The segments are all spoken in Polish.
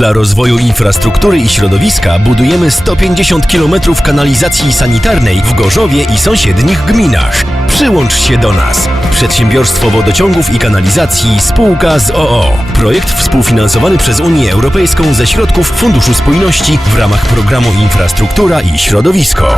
Dla rozwoju infrastruktury i środowiska budujemy 150 km kanalizacji sanitarnej w Gorzowie i sąsiednich gminach. Przyłącz się do nas. Przedsiębiorstwo Wodociągów i Kanalizacji spółka z OO. Projekt współfinansowany przez Unię Europejską ze środków Funduszu Spójności w ramach programu Infrastruktura i Środowisko.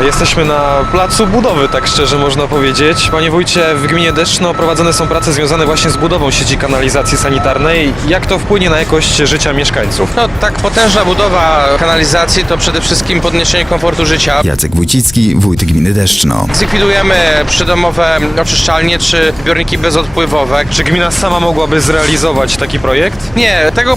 Jesteśmy na placu budowy, tak szczerze można powiedzieć. Panie wójcie, w gminie Deszczno prowadzone są prace związane właśnie z budową sieci kanalizacji sanitarnej. Jak to wpłynie na jakość życia mieszkańców? No tak potężna budowa kanalizacji to przede wszystkim podniesienie komfortu życia. Jacek Wójcicki, wójt gminy Deszczno. Zlikwidujemy przydomowe oczyszczalnie czy zbiorniki bezodpływowe. Czy gmina sama mogłaby zrealizować taki projekt? Nie, tego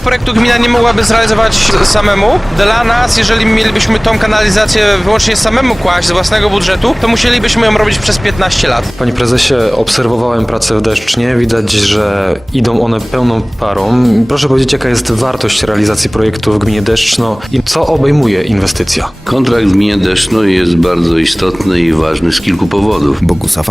projektu gmina nie mogłaby zrealizować samemu. Dla nas, jeżeli mielibyśmy tą kanalizację wyłącznie samemu kłaść z własnego budżetu, to musielibyśmy ją robić przez 15 lat. Panie prezesie, obserwowałem pracę w Deszcznie. Widać, że idą one pełną parą. Proszę powiedzieć, jaka jest wartość realizacji projektu w gminie Deszczno i co obejmuje inwestycja? Kontrakt w gminie Deszno jest bardzo istotny i ważny z kilku powodów. Bogusław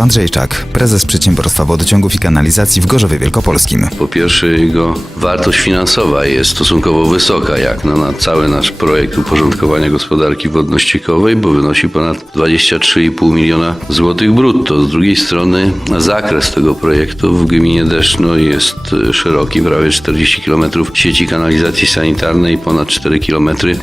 Andrzejczak, prezes Przedsiębiorstwa Wodociągów i Kanalizacji w Gorzowie Wielkopolskim. Po pierwsze, jego wartość finansowa jest stosunkowo wysoka, jak na, na cały nasz projekt uporządkowania gospodarki wodno-ściekowej, bo wynosi ponad 23,5 miliona złotych brutto. Z drugiej strony zakres tego projektu w gminie Deszno jest e, szeroki, prawie 40 km sieci kanalizacji sanitarnej, ponad 4 km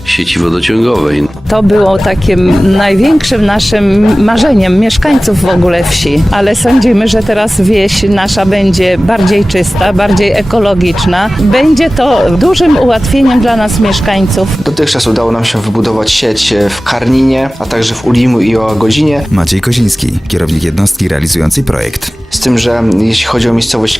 sieci wodociągowej. To było takim największym naszym marzeniem mieszkańców w ogóle wsi, ale sądzimy, że teraz wieś nasza będzie bardziej czysta, bardziej ekologiczna. Będzie to dużym ułatwieniem dla nas mieszkańców. Dotychczas udało nam się wybudować sieć w Karninie, a także w I Ołagodzinie. Maciej Koziński, kierownik jednostki realizującej projekt. Z tym, że jeśli chodzi o miejscowość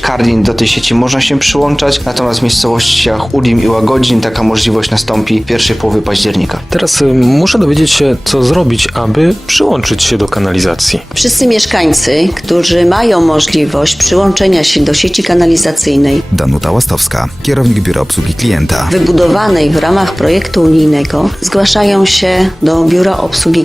Karlin, do tej sieci można się przyłączać, natomiast w miejscowościach Ulim i Łagodzin taka możliwość nastąpi w pierwszej połowie października. Teraz y, muszę dowiedzieć się, co zrobić, aby przyłączyć się do kanalizacji. Wszyscy mieszkańcy, którzy mają możliwość przyłączenia się do sieci kanalizacyjnej Danuta Łastowska, kierownik Biura Obsługi Klienta. wybudowanej w ramach projektu unijnego, zgłaszają się do Biura Obsługi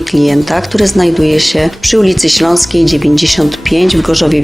Klienta, które znajduje się przy ulicy Śląskiej 95 w Gorzowie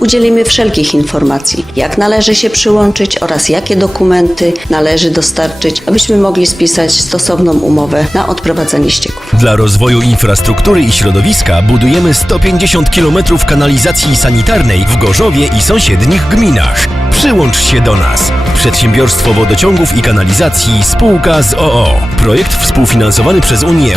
Udzielimy wszelkich informacji, jak należy się przyłączyć oraz jakie dokumenty należy dostarczyć, abyśmy mogli spisać stosowną umowę na odprowadzanie ścieków. Dla rozwoju infrastruktury i środowiska budujemy 150 km kanalizacji sanitarnej w Gorzowie i sąsiednich gminach. Przyłącz się do nas. Przedsiębiorstwo Wodociągów i Kanalizacji spółka z OO. Projekt współfinansowany przez Unię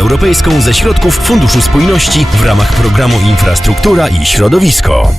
Europejską ze środków Funduszu Spójności w ramach programu Infrastruktura i Środowisko.